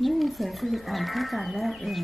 ไม่มีเสียงสลิอ่านแค่จากแรกเอง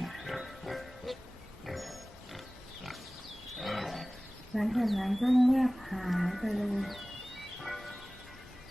หลังจากนั้นก็เงียบหายไปเลย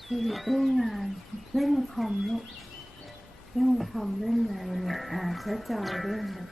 สลิดเล่นงานเล่นคอมลูกเล่นคอมเล่นอะไรเนี่ยอ่าใช้จอเล่นแบบ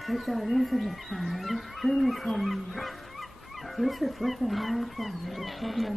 ใช้จอเล่นสนุกหายเล่นคอมรู้สึกว่าจะง่ายกว่าแล้วก็มัน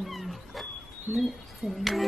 ไม่เสียงดัง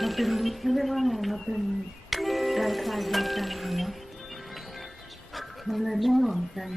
มันเป็นเขาเรียกว่าไงมันเป็นไวไฟเดียวกันเนาะมันเลยไม่หมือนกัน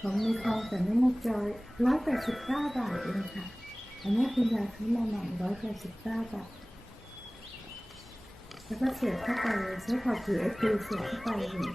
ของมีทองแต่ไม่มีจอยร้อยแปดสิบเก้าบาทเองค่ะอันนี้คุณยายซื้อมาใหม่ร้อยแปดสิบเก้าบาทแล้วก็เสียบเข้าไปเลยใช้พอร์ต USB เสียบเข้าไปเลย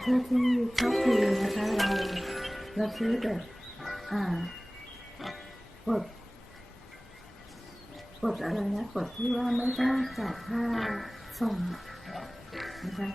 เพื่อที่ชอบคุยนะคะเราเราซื้อแบบอ่ากดกดอะไรนะกดที่ว่าไม่ต้องจ่ายค่าส่งนะคะ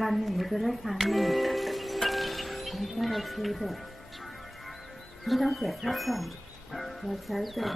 วันหนึ่งเราจะได้ครั้งหนึ่งนี่ถ้าเราซื้อแบบไม่ต้องเสียค่าส่งเราใช้แต่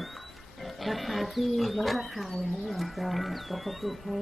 ราคาที่ลดราคาแล้วอย่างจอเนี่ยปกติเขา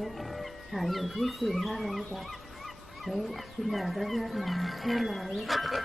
ขายอยู่ที่สี่ห้าร้อยบาท แล้วคุณยายก็เลือกมาแค่ร้อย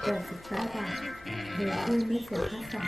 แปดสิบเก้าบาทโดยที่ไม่เสียค่าส่ง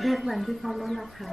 เลือกวันที่เขาลดราคา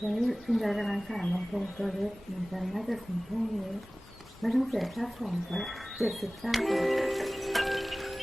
แล้วคุณยายกำลังขายลำโพงตัวเล็กเหมือนกันน่าจะถึงแค่นี้ไม่ต้องเสียค่าส่งก็เจ็ดสิบเก้าบาท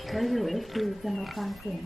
แล้วอยู่เอฟีจะมาฟังเสียง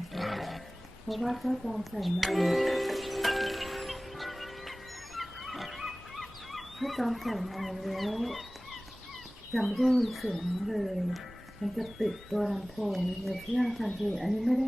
เพราะว่าเจ้าจองใส่มค์ ถ้าจองใส่ไมค์แล้วจะไม่ได้ยินเสียงเลยมันจะปิดตัวลำโพงในเครื่องทันทีอันนี้ไม่ได้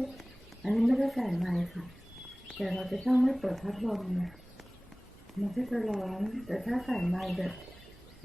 อันนี้ไม่ได้ใส่ไมค์ค่ะ แต่เราจะต้องไม่เปิดพัดลมนะมันก็จะร้อนแต่ถ้าใส่ไมค์แบบ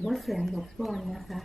ลดเสียงรบกวนนะคะ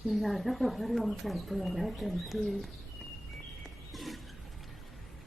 คุณยายก็เปิดพัดลมใส่ตัวได้เต็มที่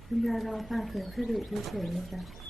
คุณยายลองฟังเสียงสลิดเฉยๆนะคะ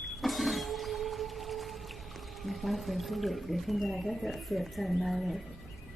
ลองฟังเสียงสลุดเดี๋ยวคุณยายก็จะเสียใส่มาเลย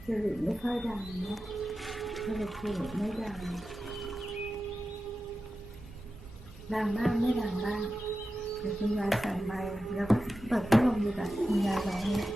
สลุดไม่ค่อยดังเนาะสลิดสลิดไม่ดัง ดังบ้างไม่ดังบ้างเดี๋ยวคุณยายใส่ไม้แล้วเปิดพัดลมอยู่แบบคุณยายร้องเนี่ย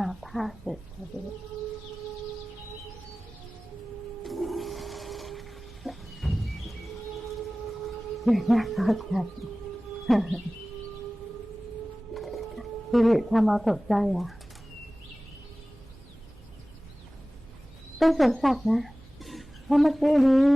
อ่าผ้าเสร็จพอดีเดี๋ยวน่าตกใจสิริทำเอาตกใจอะ เป็นสวนสัตว์นะเพราะเมื่อกี้นี้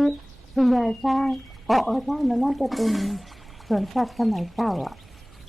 คุณยายสร้างอ๋ออ๋อใช่มันน่าจะเป็นสวนสัตว์สมัยเก่าอะ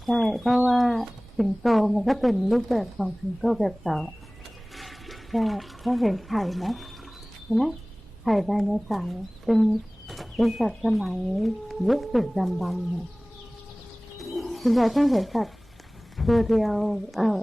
ใช่ เพราะว่า สิงโตมันก็เป็นรูปแบบของสิงโตแบบเก่าใช่ก็เห็นไข่ไหมเห็นไหมไข่ไดโนเสาร์เป็นเป็นสัตว์สมัยยุคดึกดำบรรพ์เนี่ยคุณยายต้องเห็นสัตว์ตัวเดียว เออ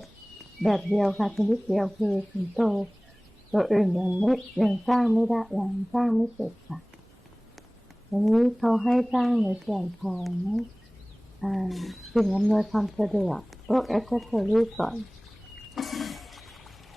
แบบเดียวค่ะชนิดเดียวคือสิงโต ตัวอื่นยังไม่ยังสร้างไม่ได้ยังสร้างไม่เสร็จค่ะอันนี้เขาให้สร้างในส่วนของอ่าสิ่งอำนวยความสะดวก วกแอคเซสซอรี่ก่อน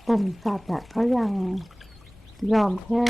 ปุ่มสัตว์อะก็ยังยอมแค่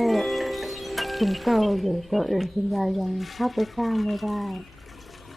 สิงโตอยู่ตัวอื่นคุณยายยังเข้าไปสร้างไม่ได้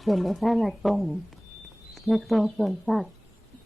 เห็นได้แค่ในกรงในกรงสวนสัตว์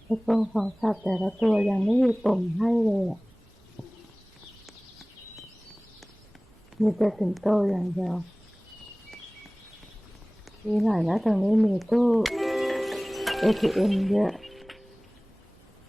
ในกรงของสัตว์แต่ละตัวยังไม่มีปุ่มให้เลยมีแต่สิงโตอย่างเดียวดีหน่อยนะตรงนี้มีตู้ ATM เยอะ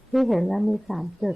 ที่เห็นแล้วมีสามจุด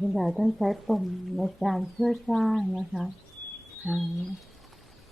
คุณยายต้องใช้ปุ่มในการช่วยสร้างนะคะหา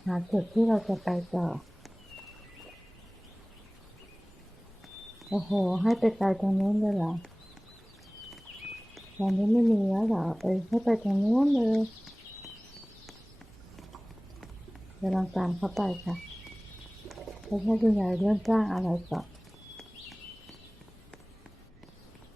หาจุดที่เราจะไปต่อ โอ้โห ให้ไปตายตรงนู้นเลยเหรอตอนนี้ไม่มีแล้วเหรอ เอ้ยให้ไปตรงนู้นเลย เดี๋ยวลองตามเข้าไปค่ะแล้วให้คุณยายเริ่มสร้างอะไรก่อน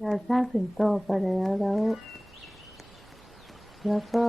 ยายสร้างสิงโตไปแล้วแล้ว แล้วก็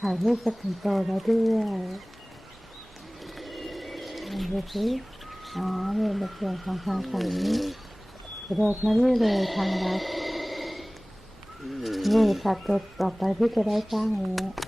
ถ่ายรูปกับสิงโตแล้วด้วยลองดูสิอ๋อนี่เป็นส่วนของทางฝั่งนี้กระโดดมานี่เลยทางลัดนี่สัตว์ตัวต่อไปที่จะได้สร้างแล้ว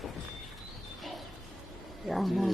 เอามา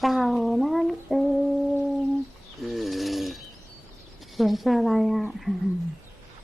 เต่านั่นเองเสียงคืออะไรอะ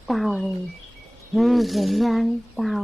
เต่านี่เห็นยังเต่า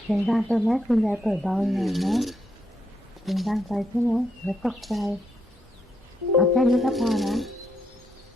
เสียงดังตัวแม่คุณยายเปิดเบาหน่อยนะเสียงดังไปใช่ไหมแล้วตกใจเอาแค่นี้ก็พอนะ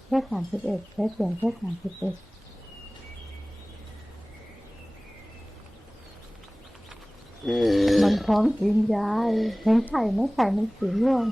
แค่สามสิบเอ็ดใช้เสียงแค่สามสิบเอ็ด มันพร้อมกินยายเห็นไข่ไหมไข่มันสีม่วง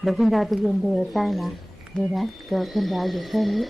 เดี๋ยวคุณยายไปยืนดูใกล้นะดูนะเจอคุณยายอยู่แค่นี้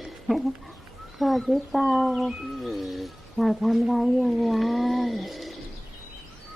สวัสดีเต่าเต่าทำอะไรอยู่วะ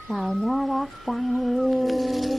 เต่าน่ารักจังเลย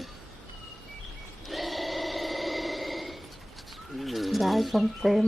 ได้ชมเต็ม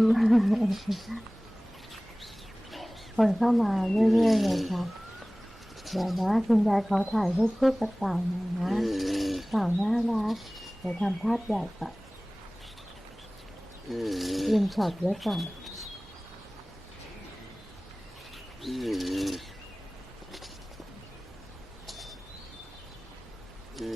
คนเข้ามาเรื่อยๆเลยค่ะ เดี๋ยวนะคุณยายขอถ่ายรูปคู่กับเต่าหน่อยนะเต่าน่ารักเดี๋ยวทำภาพใหญ่ก่อนยืนช็อตไว้ก่อน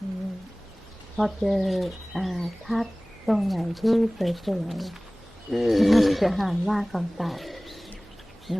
อืมพอเจออ่าภาพตรงไหนที่สวยๆจะหันว่าของเต่า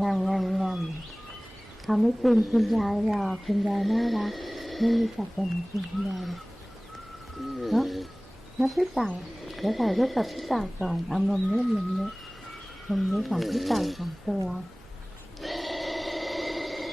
งามงามงามเขาไม่กินคุณยายหรอกคุณยายน่ารัก ไม่มีสัตว์ตัวไหนกินคุณยายหรอกเนาะนับพี่เต่าเดี๋ยวถ่ายรูปกับพี่เต่าก่อนเอามุมนี้มุมนี้มุมนี้ของพี่เต่าสองตัว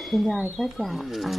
คุณยายก็จะอ่า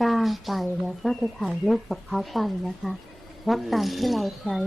สร้างไปแล้วก็จะถ่ายรูปกับเขาไปนะคะเพราะการที่เราใช้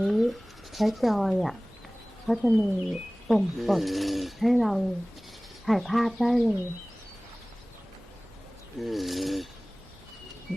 ใช้จอยอะเขาจะมีปุ่มกดให้เรา ถ่ายภาพได้เลย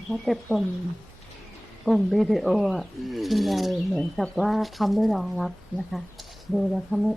ถ้าเก็บปุ่มปุ่มวิดีโออะคุณยายเหมือนกับว่าเขาไม่รองรับนะคะ ดูแล้วเขาไม่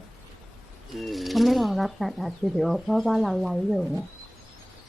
เขาไม่รองรับการอัดวิดีโอ เพราะว่าเราไลฟ์อยู่เนี่ย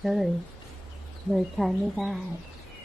ก็เลยเลยใช้ไม่ได้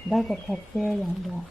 ได้แต่แคปเจอร์อย่างเดียว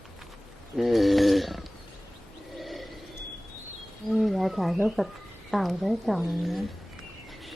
นี่ยายถ่ายรูปกับเต่าได้สอง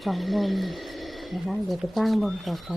สองมุม นะคะเดี๋ยวไปสร้างมุมต่อไป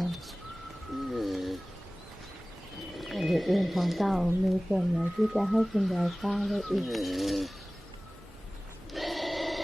อื่นๆของเต่ามีส่วนไหนที่จะให้คุณยายสร้างได้อีก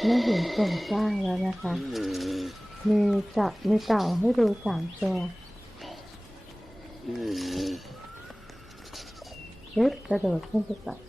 ไม่เห็นส่งสร้างแล้วนะคะ มีจะมีเต่าให้ดูสามตัวเอ๊ะกระโดดขึ้นไปก่อน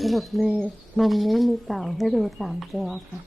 สรุปมีมุมนี้มีเต่าให้ดูสามตัวค่ะ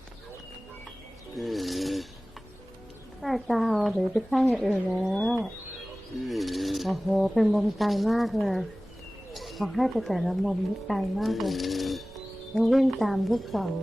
ใต้เต่าหรือไปข้างอย่างอื่นแล้วโอ้โห เป็นมุมไกลมากเลยเขาให้ไปแต่ละมุมนี่ไกลมากเลยต้องวิ่งตามลูกศร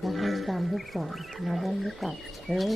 ต้องวิ่งตามลูกศรมาด้านนี้ก่อนเอ๊ะ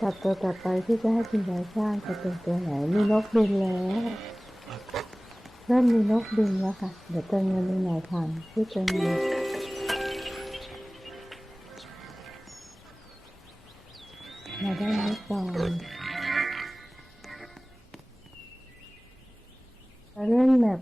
ตัดตัวต่อไปที่จะให้คุณยายสร้างจะเป็นตัวไหนมีนกบินแล้ว เริ่มมีนกบินแล้วค่ะ เดี๋ยวเติมเงินมีหน่อยผ่านที่เติมเงินมาได้านก่อนจะเล่นแบบ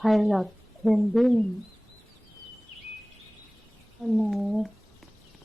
Pilot Trending อันไหน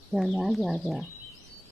เดี๋ยวนะเดี๋ยวเดี๋ยว